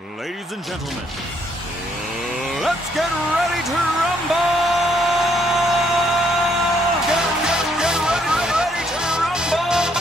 Ladies and gentlemen, let's get ready to rumble! Get, ready, to rumble!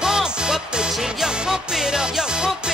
Pump up the jig, yo, pump it up, yo, pump it.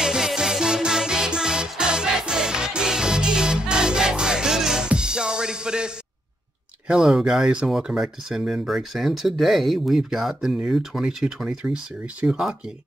Y'all ready for this? Hello guys and welcome back to Sinbin Breaks and today we've got the new 22-23 Series 2 hockey.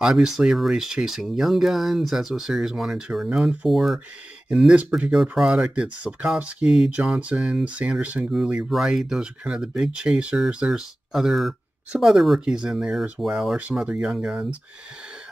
Obviously everybody's chasing young guns, that's what Series 1 and 2 are known for. In this particular product it's Slafkovsky, Johnson, Sanderson, Gooley, Wright, those are kind of the big chasers. There's other some other rookies in there as well or some other young guns.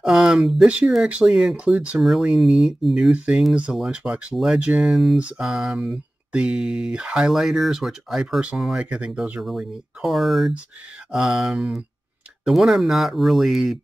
Um, this year actually includes some really neat new things, the Lunchbox Legends, um, the highlighters, which I personally like. I think those are really neat cards. Um, the one I'm not really,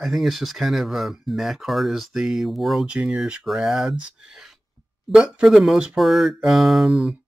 I think it's just kind of a meh card is the World Juniors grads. But for the most part, um,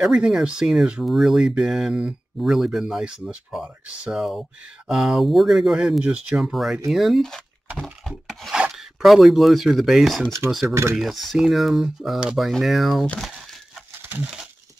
everything I've seen has really been really been nice in this product. So uh, we're going to go ahead and just jump right in. Probably blow through the base since most everybody has seen them uh, by now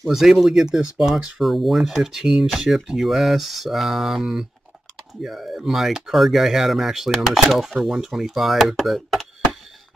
was able to get this box for 115 shipped US. Um, yeah, my card guy had them actually on the shelf for 125, but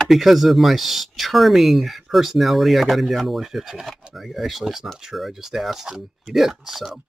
because of my charming personality, I got him down to 115. I, actually, it's not true. I just asked and he did. So,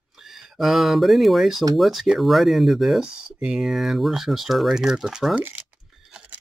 um, but anyway, so let's get right into this, and we're just going to start right here at the front.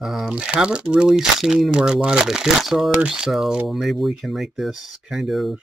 Um, haven't really seen where a lot of the hits are, so maybe we can make this kind of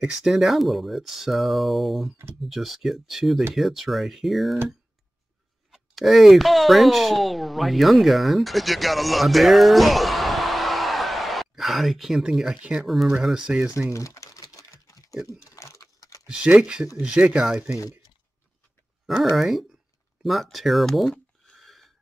extend out a little bit. So just get to the hits right here. Hey, French Alrighty. Young Gun. You gotta Arber. God, I can't think. I can't remember how to say his name. It, Jake, Jeka, I think. All right, not terrible.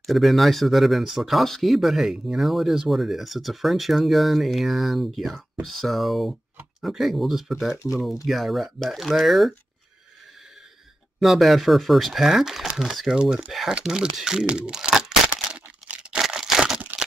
It'd have been nice if that had been Slafkovsky, but hey, you know, it is what it is. It's a French young gun, and yeah. So, okay, we'll just put that little guy right back there. Not bad for a first pack. Let's go with pack number two.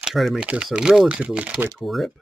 Try to make this a relatively quick rip.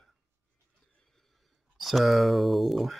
So,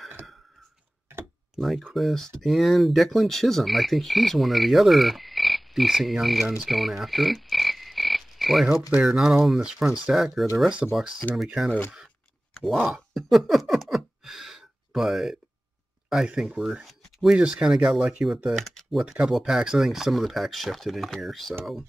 Nyquist and Declan Chisholm. I think he's one of the other decent young guns going after. Boy, I hope they're not all in this front stack or the rest of the box is going to be kind of blah. but I think we're we just kind of got lucky with the with a couple of packs. I think some of the packs shifted in here, so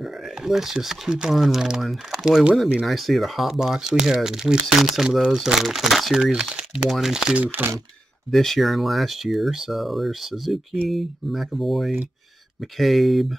all right, let's just keep on rolling. Boy, wouldn't it be nice to get a hot box? We had we've seen some of those over from series one and two from this year and last year. So there's Suzuki, McAvoy, McCabe,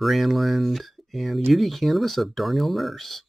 Granlund, and UD canvas of Darnell Nurse.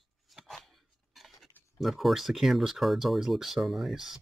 And of course, the canvas cards always look so nice.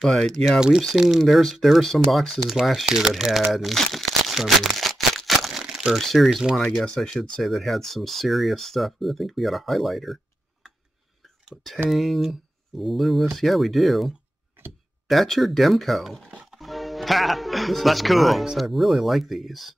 But yeah, we've seen there's there were some boxes last year that had some or series one, I guess I should say, that had some serious stuff. I think we got a highlighter. Tang, Lewis, yeah, we do. That's your Demko. That's cool. nice. I really like these.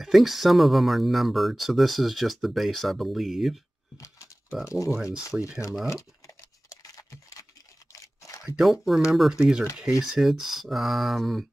I think some of them are numbered, so this is just the base, I believe. But we'll go ahead and sleeve him up. I don't remember if these are case hits. Um,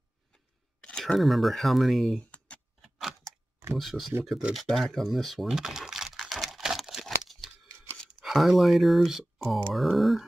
trying to remember how many. Let's just look at the back on this one. Highlighters are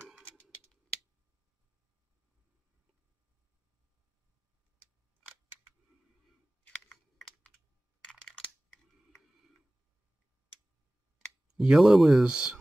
Yellow is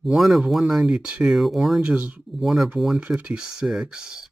one of 192. Orange is one of 156.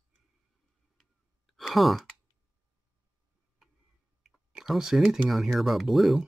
Huh. I don't see anything on here about blue.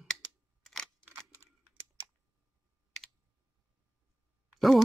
Oh well.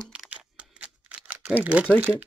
Hey, we'll take it.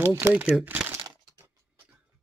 We'll take it.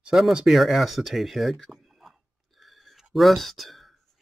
So that must be our acetate hit. Rust,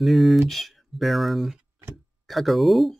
Nuge, Baron, Kakko,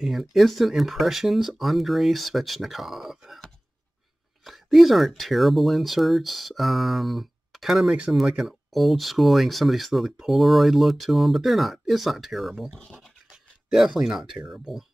and Instant Impressions, Andrei Svechnikov. These aren't terrible inserts. Um, kind of makes them like an old schooling, some of these like Polaroid look to them, but they're not, it's not terrible. Definitely not terrible.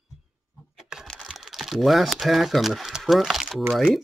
Last pack on the front right.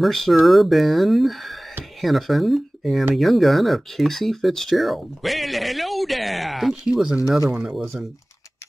Mercer Ben Hanifin and a young gun of Casey Fitzgerald. Well, hello there. I think he was another one that wasn't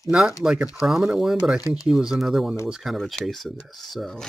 not like a prominent one, but I think he was another one that was kind of a chase in this. So,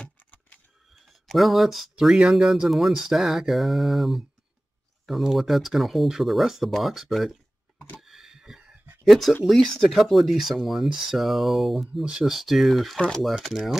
well, that's three young guns in one stack. Um, don't know what that's going to hold for the rest of the box, but it's at least a couple of decent ones. So let's just do front left now.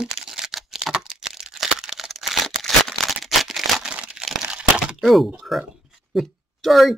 Oh crap! Sorry.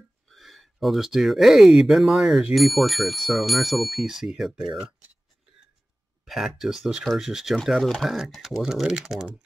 I'll just do, hey, Ben Meyers, UD Portrait. So nice little PC hit there. Pack just, those cards just jumped out of the pack. Wasn't ready for them.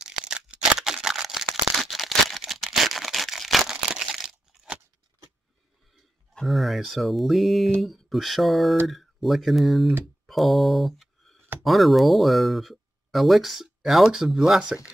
All right, so Lee, Bouchard, Lehkonen, Paul, honor roll of Alex, Alex Vlasic.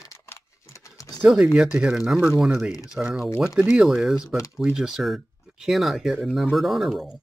Still have yet to hit a numbered one of these. I don't know what the deal is, but we just are cannot hit a numbered honor roll.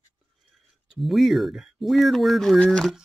It's weird. Weird, weird, weird.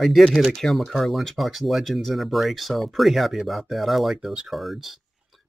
I did hit a Cale Makar Lunchbox Legends in a break, so pretty happy about that. I like those cards.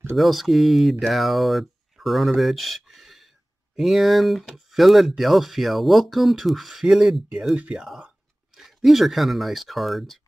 Pavelski, Dowd, Perunovich, and Philadelphia. Welcome to Philadelphia. These are kind of nice cards.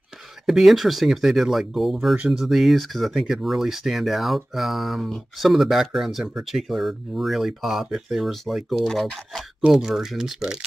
It'd be interesting if they did like gold versions of these because I think it'd really stand out. Um, some of the backgrounds in particular would really pop if there was like gold gold versions. But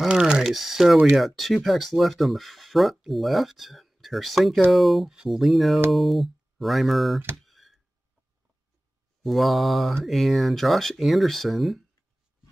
all right, so we got two packs left on the front left. Tarasenko, Felino, Reimer, Roy, and Josh Anderson,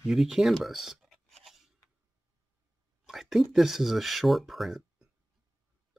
UD Canvas. I think this is a short print.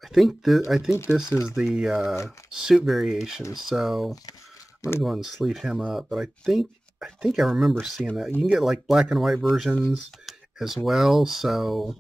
I think the I think this is the uh, suit variation. So I'm gonna go ahead and sleeve him up. But I think I think I remember seeing that. You can get like black and white versions as well. So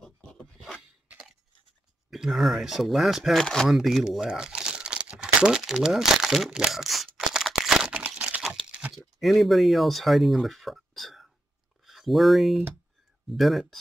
all right. So last pack on the left, front left, front left. Is there anybody else hiding in the front? Fleury, Bennett,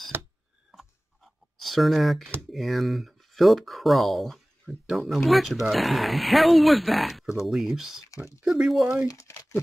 Cernak, and Filip Kral. I don't know much about What the hell was that? for the Leafs. That could be why.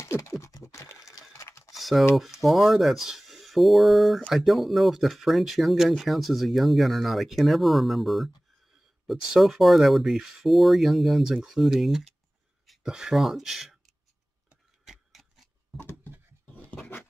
so far, that's four. I don't know if the French young gun counts as a young gun or not. I can never remember. But so far, that would be four young guns, including the French.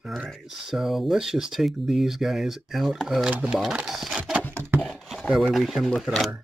All right, so let's just take these guys out of the box. That way we can look at our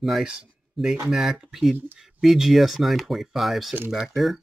nice Nate Mac P BGS 9.5 sitting back there.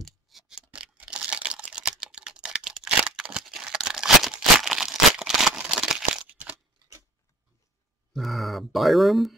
Uh, Byram,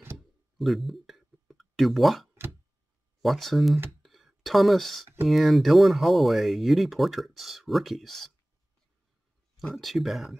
Dubois, Watson, Thomas, and Dylan Holloway, UD Portraits, rookies. Not too bad.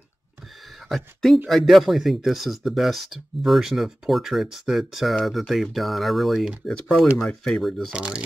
I think I definitely think this is the best version of portraits that uh, that they've done. I really, it's probably my favorite design.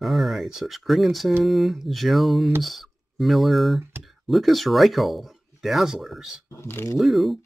All right, so it's Gringenson, Jones, Miller, Lucas Reichel, Dazzlers, blue.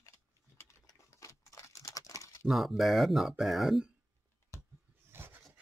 Not bad, not bad.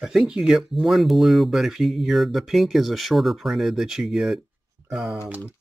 I think you get one blue, but if you you're the pink is a shorter printed that you get. Um.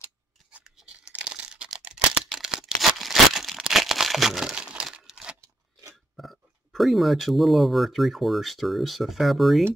Uh, pretty much a little over three quarters through. So Fabry,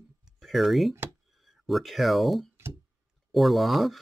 Perry, Rakell, Orlov,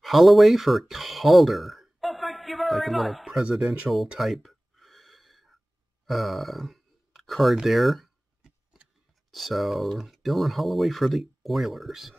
Holloway for Calder, Oh, like a little presidential type uh, card there. So Dylan Holloway for the Oilers.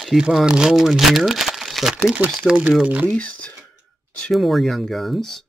Keep on rolling here. So I think we're still due at least two more Young Guns.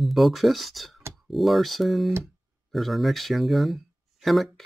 Boqvist, Larson. There's our next young gun. Hammock.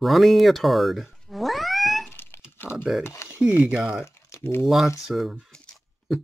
Ronnie Attard. What? I bet he got lots of I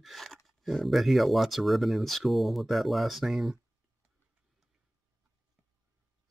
bet he got lots of ribbon in school with that last name.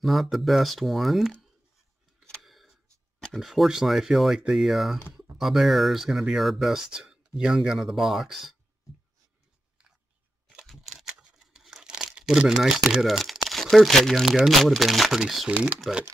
Not the best one. Unfortunately, I feel like the uh, Arber is going to be our best young gun of the box. Would have been nice to hit a clear cut young gun. That would have been pretty sweet, but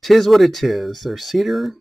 tis what it is. There's Seider,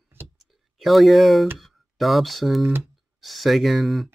Kaliyev, Dobson, Sagan,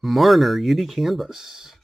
Marner, UD Canvas.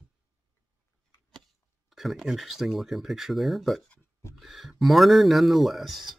Kind of interesting looking picture there, but Marner nonetheless.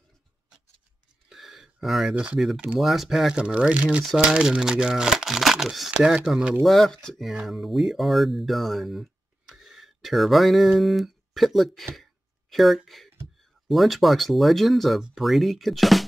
All right, this will be the last pack on the right-hand side, and then we got the stack on the left, and we are done. Teravainen, Pitlick, Carrick, Lunchbox Legends of Brady Tkachuk.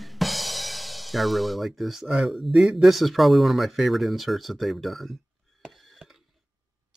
I really like this. I, the, this is probably one of my favorite inserts that they've done.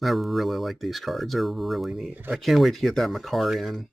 I really like these cards. They're really neat. I can't wait to get that Makar in.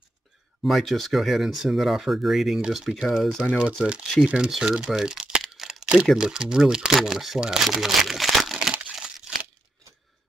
Might just go ahead and send that off for grading just because I know it's a cheap insert, but I think it looks really cool on a slab, to be honest.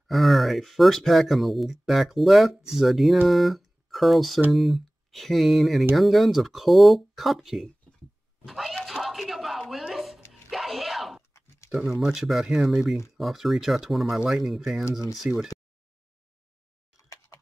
All right, first pack on the back left, Zadina, Carlson, Kane, and Young Guns of Cole Koepke. What are you talking about, Willis? That him! Don't know much about him. Maybe I'll have to reach out to one of my Lightning fans and see what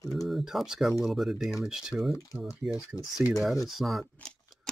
uh, top's got a little bit of damage to it. I don't know if you guys can see that. It's not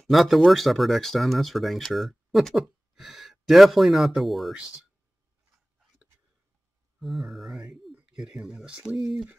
not the worst upper deck's done, that's for dang sure. Definitely not the worst. All right, get him in a sleeve.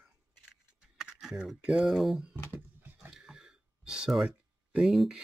There we go. So I think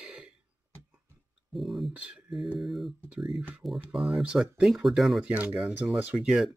one, two, three, four, five. So I think we're done with Young Guns unless we get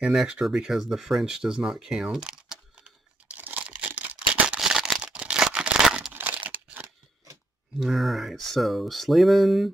an extra because the French does not count. All right, so Slavin,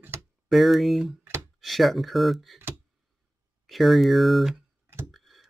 Barry, Shattenkirk, Carrier,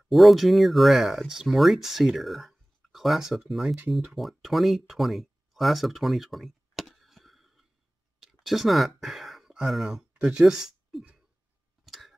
World Junior Grads, Moritz Seider, class of 1920, 2020, class of 2020. Just not, I don't know. They're just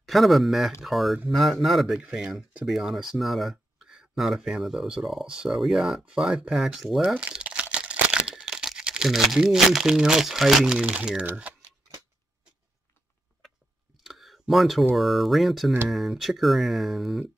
kind of a meh card. Not not a big fan, to be honest. Not a not a fan of those at all. So we got five packs left. Can there be anything else hiding in here? Montour, Rantanen, Chikrin,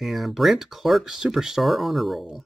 and Brandt Clarke Superstar Honor Roll.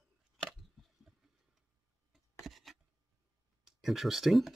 Interesting.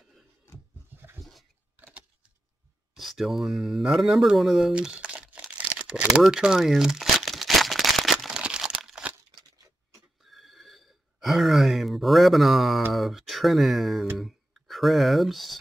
Still not a numbered one of those, but we're trying. All right, Barabanov, Trenin, Krebs,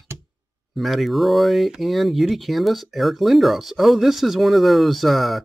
Matty Roy, and UD Canvas, Eric Lindros. Oh, this is one of those, uh,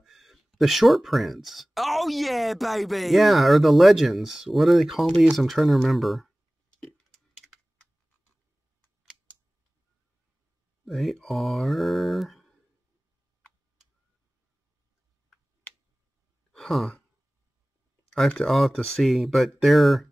the short prints. Oh yeah, baby. Yeah, or the legends. What do they call these? I'm trying to remember. They are... Huh. I have to, I'll have to see, but they're,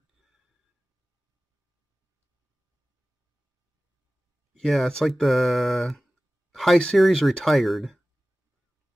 yeah, it's like the high series retired.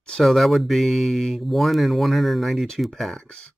So that would be one in 192 packs.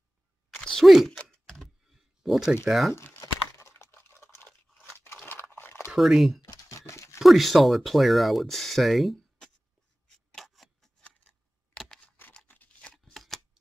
Sweet. We'll take that. Pretty, pretty solid player, I would say.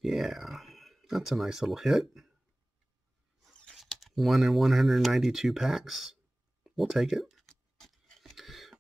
Yeah. That's a nice little hit. One in 192 packs. We'll take it.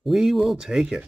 We will take it.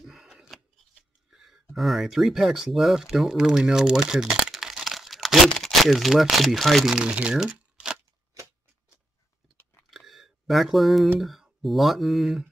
All right, three packs left. Don't really know what could what is left to be hiding in here. Backlund, Lawton,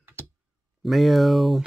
Mayo.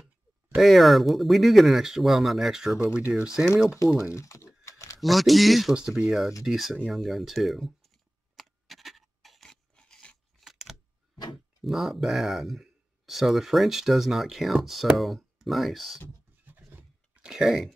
They are. We do get an extra. Well, not an extra, but we do. Samuel Poulin. Lucky. I think he's supposed to be a decent young gun too. Not bad. So the French does not count. So nice. Okay.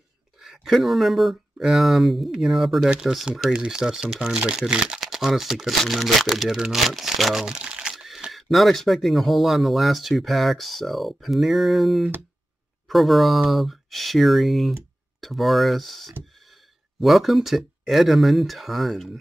Couldn't remember. Um, you know, Upper Deck does some crazy stuff sometimes. I couldn't, honestly couldn't remember if it did or not. So not expecting a whole lot in the last two packs. So Panarin, Provorov, Sheary, Tavares. Welcome to Edmonton.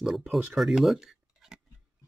Little postcardy look.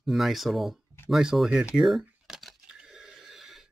Nice little, nice little hit here.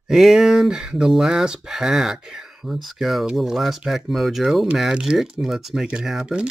And the last pack. Let's go. A little last pack mojo magic. Let's make it happen.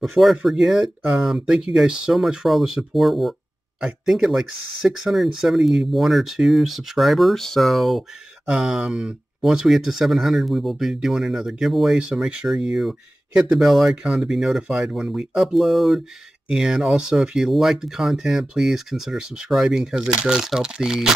Before I forget, um, thank you guys so much for all the support. We're, I think, at like 671 or two subscribers. So um, once we get to 700, we will be doing another giveaway. So make sure you hit the bell icon to be notified when we upload. And also, if you like the content, please consider subscribing because it does help the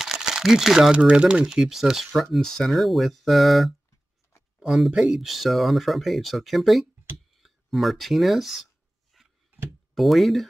YouTube algorithm and keeps us front and center with uh, on the page. So on the front page. So Kempe, Martinez, Boyd.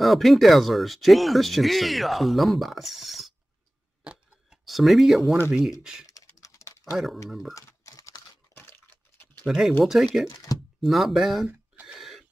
Oh, Pink Dazzlers. Jake Oh, Christensen. yeah. Columbus. So maybe you get one of each. I don't remember. But hey, we'll take it. Not bad.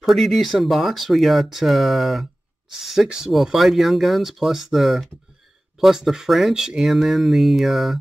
Pretty decent box. We got uh, six, well, five young guns plus the plus the French and then the uh,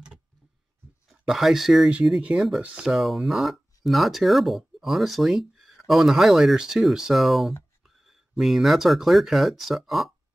the high series UD canvas. So not not terrible, honestly. Oh, and the highlighters too. So I mean, that's our clear cut. So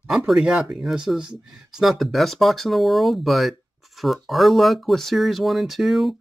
I'm pretty happy. This is it's not the best box in the world, but for our luck with series one and two,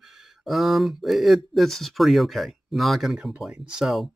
um, it this is pretty okay. Not going to complain. So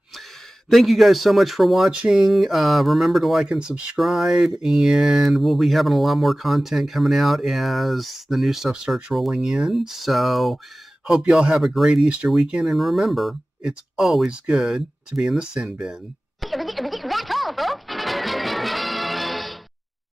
thank you guys so much for watching. Uh, remember to like and subscribe, and we'll be having a lot more content coming out as the new stuff starts rolling in. So hope y'all have a great Easter weekend, and remember, it's always good to be in the sin bin.